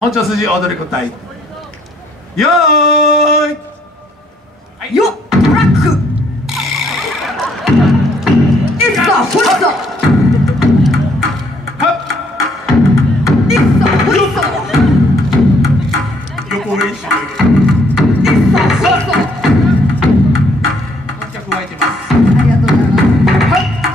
本庁筋踊り子隊よーい。よっ。トラック。いっさほら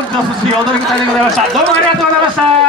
本日の寿司踊りみたいでございました。どうもありがとうございました。